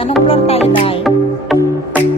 Anong floor tayo, Day?